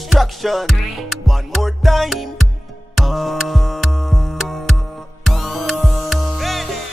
Instruction. One more time. Uh, uh.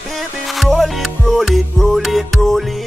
Baby, roll it, roll it, roll it, roll it.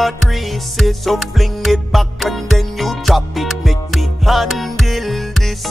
Can't resist, so fling it back and then you drop it. Make me handle this.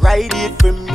Ride it for me,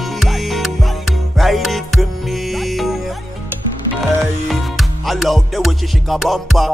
I love the way she shake a bumper.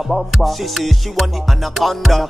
She say she want the anaconda.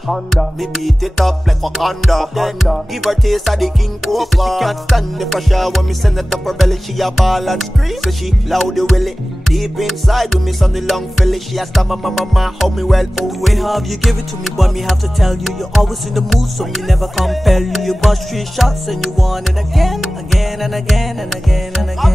Me beat it up like Wakanda. Then give her taste of the king cobra. She, say she can't stand the pressure when me send it up her belly. She a ball and scream. So she loud the willy. Deep inside with me some the long filly. She a stammer, mama, mama, hold me well. Oh, The way how you give it to me, but me have to tell you, you're always in the mood, so me never compel you. You bust three shots and you want it again, again and again and again and again.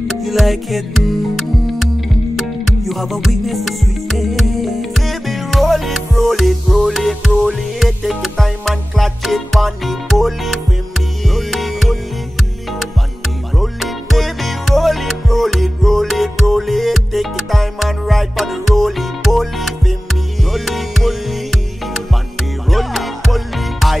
Like it. Mm, you have a weakness for sweetness. Baby, roll it, roll it, roll it, roll it. Take your time and clutch it, funny, bully for me. Roll it, roll it, funny, roll it, baby, roll it, roll it, roll it, roll it. Take your time and ride on the roly poly for me. Roll it, bully, funny, roll it, bully. I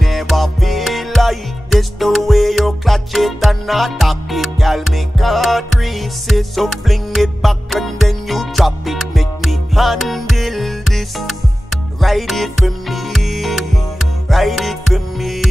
never feel like this the way you clutch and attack it, girl. Me can't resist, so fling it back and then you drop it. Make me handle this. Ride it for me, ride it for me,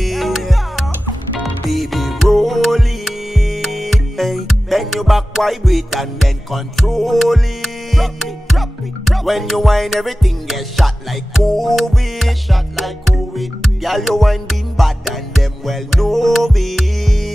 baby. Roll it, hey. Bend your back, wide vibrate and then control it. Drop it, drop it, When you whine, everything gets shot like COVID. Shot like COVID. Girl, you whine been bad and them well know it.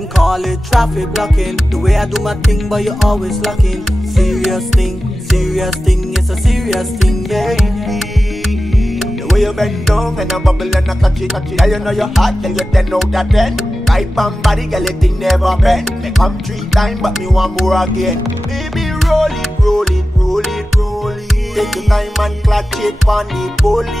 Them call it traffic blocking. The way I do my thing, but you're always locking. Serious thing, serious thing, it's a serious thing, yeah. The way you bend down and a bubble and a catch it, catch it. Girl, you know you're hot, tell you ten out of ten. Type and body, girl, you think never bend. Me come three times, but me want more again. Baby, roll it, roll it, roll it, roll it. Take your time and clutch it, funny, bully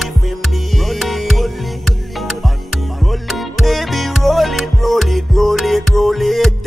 for me. Roll it, roll it,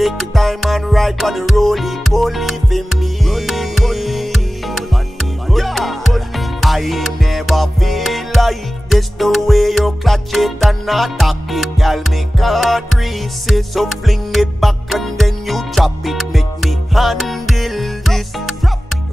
Take your time and ride on the roly poly for me. Roll it, roll it, funny, roll it, roll it. I never feel like this the way you clutch it and attack it, girl. Me can't resist, so fling it back and then you drop it. Make me handle this.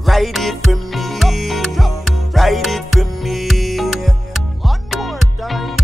Ride it for me, ride it for me. One more time,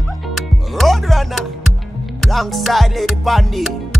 RoadRanna, alongside Lady Pandy.